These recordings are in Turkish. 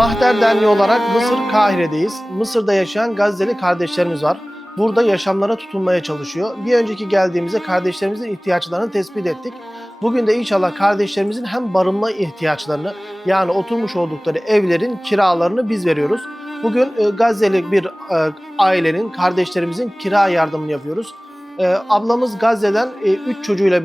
Mahder Derneği olarak Mısır Kahire'deyiz. Mısır'da yaşayan Gazze'li kardeşlerimiz var. Burada yaşamlara tutunmaya çalışıyor. Bir önceki geldiğimizde kardeşlerimizin ihtiyaçlarını tespit ettik. Bugün de inşallah kardeşlerimizin hem barınma ihtiyaçlarını yani oturmuş oldukları evlerin kiralarını biz veriyoruz. Bugün e, Gazze'li bir e, ailenin, kardeşlerimizin kira yardımını yapıyoruz. E, ablamız Gazze'den 3 çocuğuyla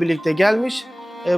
birlikte gelmiş.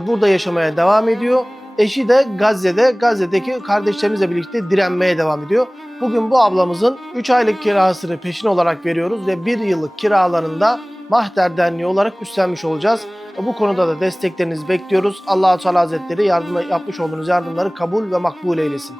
Burada yaşamaya devam ediyor. Eşi de Gazze'de, Gazze'deki kardeşlerimizle birlikte direnmeye devam ediyor. Bugün bu ablamızın 3 aylık kirasını peşin olarak veriyoruz ve 1 yıllık kiralarını da Mahder Derneği olarak üstlenmiş olacağız. Bu konuda da desteklerinizi bekliyoruz. Allah-u Teala Hazretleri yardım, yapmış olduğunuz yardımları kabul ve makbul eylesin.